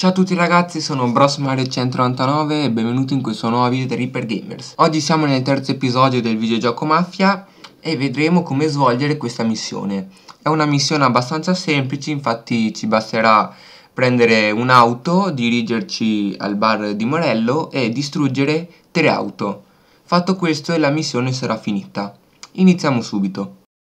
Ciao a tutti ragazzi, sono Bros Mario 199 e benvenuti in questo nuovo video di Reaper Gamers. Oggi siamo nel terzo episodio del videogioco Mafia e vedremo come svolgere questa missione. È una missione abbastanza semplice, infatti ci basterà prendere un'auto, dirigerci al bar di Morello e distruggere tre auto. Fatto questo la missione sarà finita. Iniziamo subito.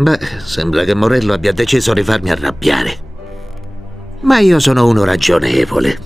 Beh, sembra che Morello abbia deciso di farmi arrabbiare. Ma io sono uno ragionevole.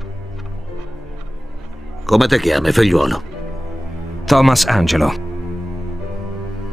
Come ti chiami, figliuolo? Thomas Angelo.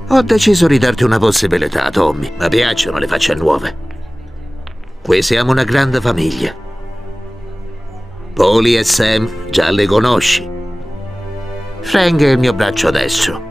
Ho deciso di darti una possibilità, Tommy. Mi piacciono le facce nuove. Qui siamo una grande famiglia. Polly e Sam già le conosci. Frank è il mio braccio destro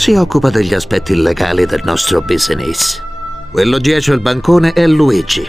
si occupa degli aspetti illegali del nostro business. Quello dietro il bancone è Luigi.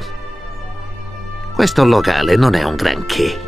Questo locale non è un granché,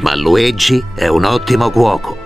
ma Luigi è un ottimo cuoco.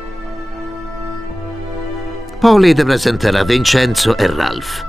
Poi ti presenterà Vincenzo e Ralph.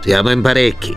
Siamo in parecchi,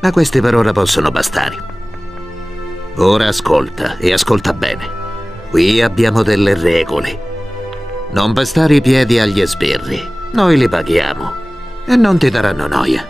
ma questi per ora possono bastare. Ora ascolta e ascolta bene. Qui abbiamo delle regole non pestare i piedi agli sbirri. Noi li paghiamo e non ti daranno noia.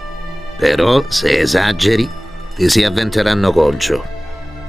Però, se esageri, ti si avventeranno concio.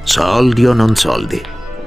Soldi o non soldi.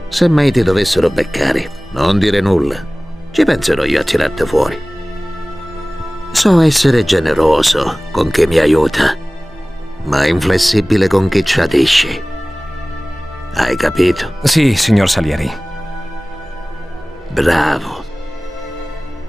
Se mai ti dovessero beccare, non dire nulla. Ci penserò io a tirarti fuori. So essere generoso con chi mi aiuta, ma inflessibile con chi tradisce. Hai capito? Sì, signor Salieri. Bravo.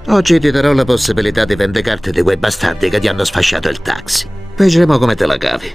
Oggi ti darò la possibilità di vendicarti di quei bastardi che ti hanno sfasciato il taxi. Vedremo come te la cavi.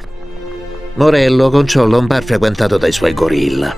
Morello controlla un bar frequentato dai suoi gorilla.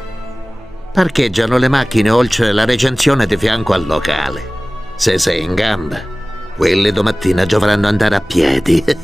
Parcheggiano le macchine oltre la recensione di fianco al locale. Se sei in gamba, quelli domattina dovranno andare a piedi.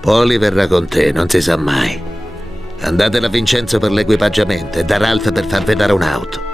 Poli verrà con te, non si sa mai. Andate da Vincenzo per l'equipaggiamento e da Ralph per far vedere un'auto.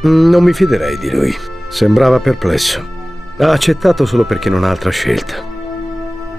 Non mi fiderei di lui. Sembrava perplesso. Ha accettato solo perché non ha altra scelta.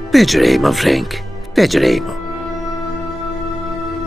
Vedremo, Frank. Vedremo.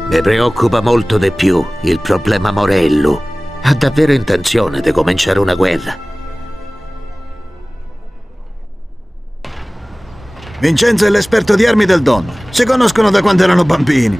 Mi preoccupa molto di più il problema Morello. Ha davvero intenzione di cominciare una guerra. Vincenzo è l'esperto di armi del Don. Si conoscono da quando erano bambini.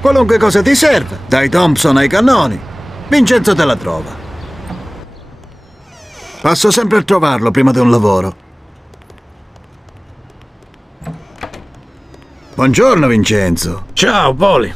Qualunque cosa ti serve, dai Thompson ai cannoni, Vincenzo te la trova. Passo sempre a trovarlo prima di un lavoro. Buongiorno, Vincenzo. Ciao, Poli.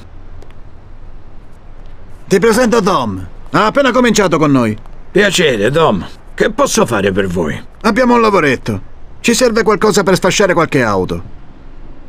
Ti presento Tom. Ha appena cominciato con noi. Piacere, Tom. Che posso fare per voi? Abbiamo un lavoretto. Ci serve qualcosa per sfasciare qualche auto.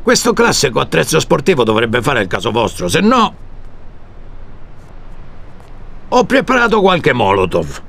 Questo classico attrezzo sportivo dovrebbe fare il caso vostro, se no ho preparato qualche molotov.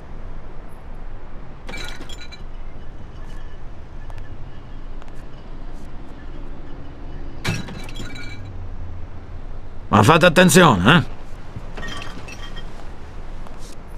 Ma fate attenzione, eh?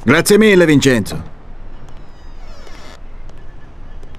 Grazie mille, Vincenzo.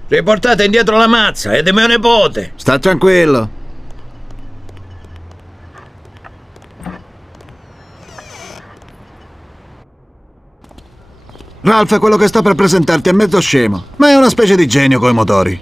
Riportate indietro la mazza, è di mio nipote. Sta tranquillo. Ralph, quello che sta per presentarti è mezzo scemo, ma è una specie di genio coi motori.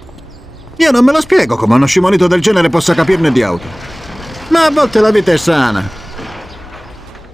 Io non me lo spiego come uno scimonito del genere possa capirne di auto. Ma a volte la vita è sana.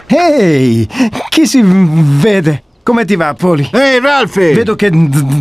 Ehi, chi si vede? Come ti va, Poli? Ehi, Ralphie! Vedo che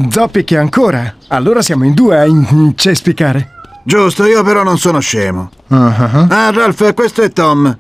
zoppichi ancora. Allora siamo in due a incespicare. Giusto, io però non sono scemo. Uh -huh. Ah, Ralph, questo è Tom.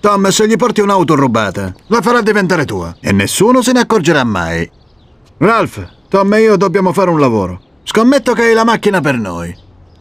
Tom, se gli porti un'auto rubata, la farà diventare tua. E nessuno se ne accorgerà mai. Ralph, Tom e io dobbiamo fare un lavoro. Scommetto che hai la macchina per noi.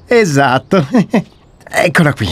Esatto. Eccola qui.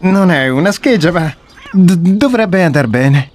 Non è una scheggia, ma dovrebbe andare bene.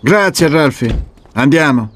Grazie, Ralphie. Andiamo.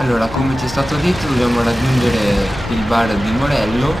Allora, come ci è stato detto, dobbiamo raggiungere il bar di Morello.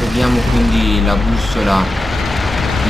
Vediamo quindi la bussola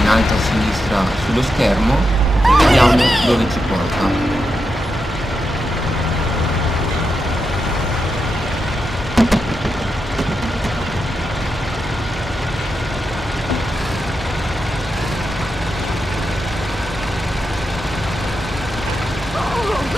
in alto a sinistra sullo schermo e vediamo dove ci porta.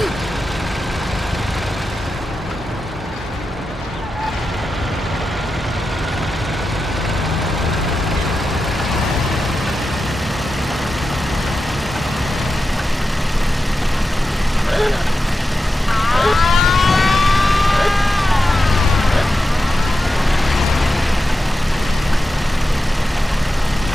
Io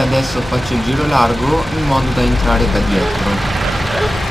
adesso faccio il giro largo in modo da entrare da dietro.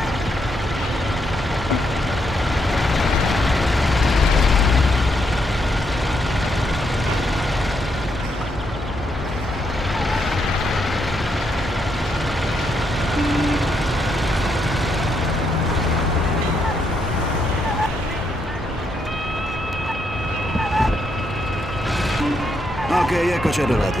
Arrivati.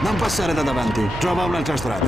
Non passare da davanti, trova un'altra strada.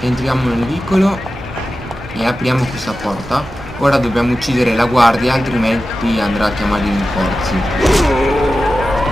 Entriamo nel vicolo e apriamo questa porta. Ora dobbiamo uccidere la guardia, altrimenti andrà a chiamare i rinforzi.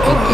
Ok.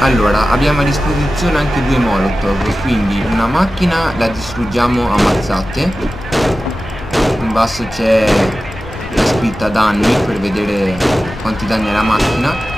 Allora, abbiamo a disposizione anche due molotov, quindi una macchina la distruggiamo a mazzate. In basso c'è la scritta danni per vedere quanti danni ha la macchina.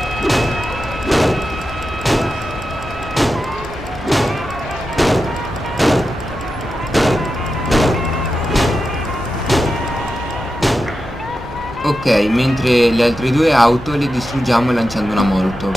Ok, mentre le altre due auto le distruggiamo lanciando una molotov.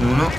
Uno.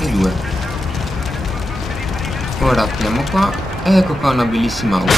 E due. Ora apriamo qua. Ecco qua una bellissima auto.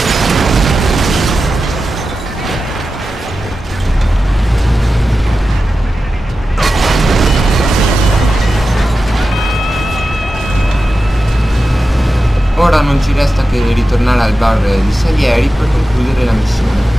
Ora non ci resta che ritornare al bar di Salieri per concludere la missione.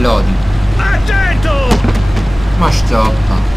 Lodi. Attento! Ma stoppa.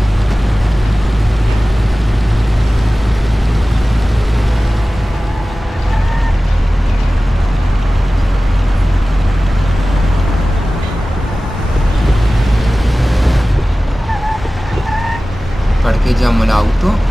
Parcheggiamo l'auto.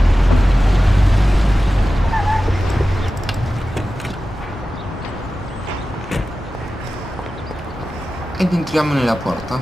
Ed entriamo nella porta.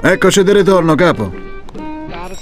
Eccoci di ritorno, capo.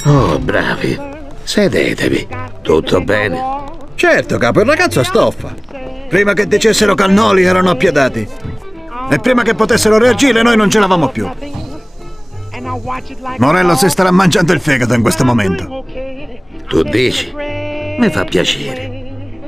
Oh, bravi. Sedetevi. Tutto bene? Certo, capo, il ragazzo a stoffa. Prima che dicessero cannoli erano appiedati. E prima che potessero reagire noi non ce l'avamo più. Morello si starà mangiando il fegato in questo momento. Tu dici? Mi fa piacere.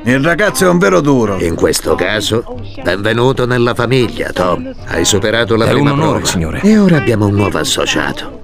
Il ragazzo è un vero duro. In questo caso, benvenuto nella famiglia, Tom. Hai superato la È prima un onore, prova. signore. E ora abbiamo un nuovo associato.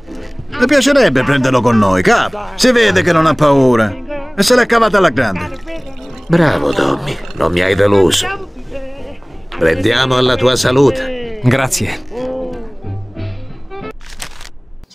Mi piacerebbe prenderlo con noi, capo. Si vede che non ha paura. E se l'è cavata alla grande. Bravo, Tommy. Non mi hai deluso. Prendiamo alla tua salute. Grazie.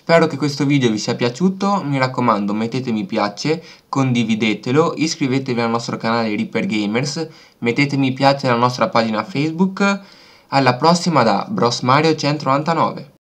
Spero che questo video vi sia piaciuto, mi raccomando mettete mi piace, condividetelo, iscrivetevi al nostro canale Reaper Gamers, mettete mi piace alla nostra pagina Facebook, alla prossima da Bros Mario 199.